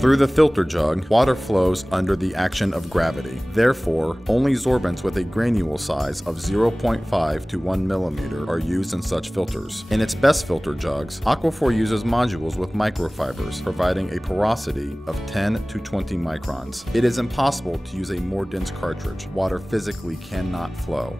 Through the filter jug, water flows under the action of gravity. Therefore, only sorbents with a granule size of 0.5 to 1 millimeter are used in such filters. In its best filter jugs, Aquaphor uses modules with microfibers, providing a porosity of 10 to 20 microns. It is impossible to use a more dense cartridge. Water physically cannot flow.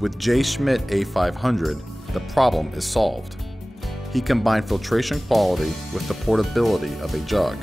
With J. Shmidt A500, the problem is solved. He combined filtration quality with the portability of a jug.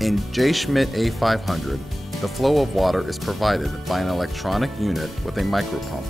In J. Shmidt A500, the flow of water is provided by an electronic unit with a micropump.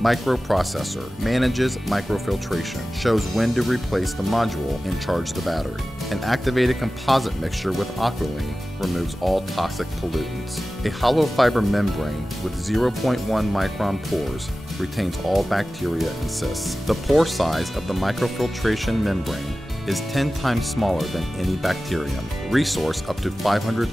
Microprocessor manages microfiltration, shows when to replace the module and charge the battery. An activated composite mixture with Aqualen removes all toxic pollutants. A hollow fiber membrane with 0.1 micron pores retains all bacteria and cysts. The pore size of the microfiltration membrane is 10 times smaller than any bacterium. Resource up to 500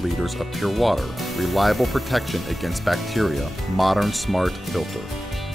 liters of pure water. Reliable protection against bacteria. Modern smart filter.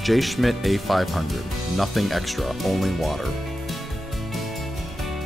J. Shmidt A500. Nothing extra, only water.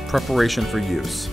Preparation for use.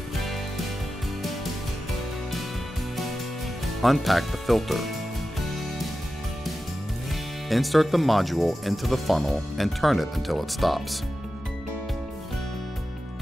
Unpack the filter. Insert the module into the funnel and turn it until it stops.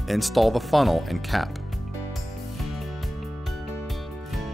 Install the funnel and cap.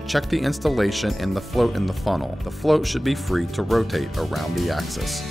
Check the installation and the float in the funnel. The float should be free to rotate around the axis.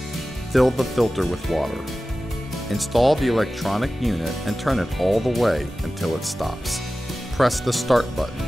Fill the filter with water. Install the electronic unit and turn it all the way until it stops. Press the start button.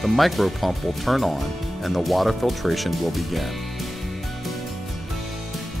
The micro pump will turn on and the water filtration will begin.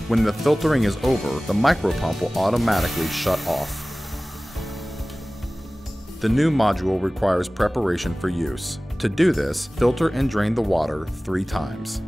When the filtering is over, the micro pump will automatically shut off. The new module requires preparation for use. To do this, filter and drain the water three times.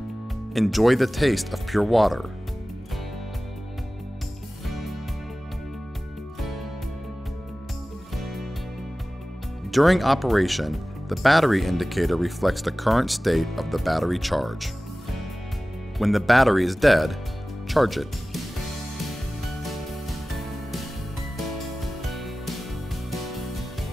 Enjoy the taste of pure water. During operation, the battery indicator reflects the current state of the battery charge. When the battery is dead, charge it.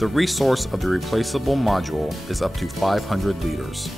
The resource of the replaceable module is up to 500 liters.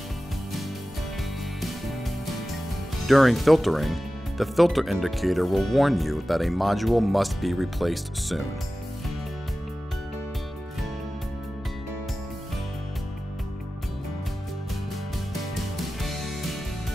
During filtering, the filter indicator will warn you that a module must be replaced soon.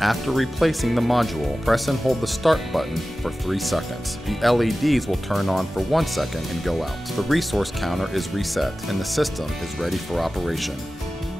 After replacing the module, press and hold the start button for 3 seconds. The LEDs will turn on for 1 second and go out. The resource counter is reset and the system is ready for operation.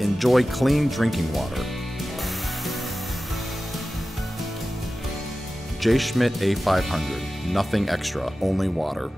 Enjoy clean drinking water. J. Shmidt A500. Nothing extra, only water.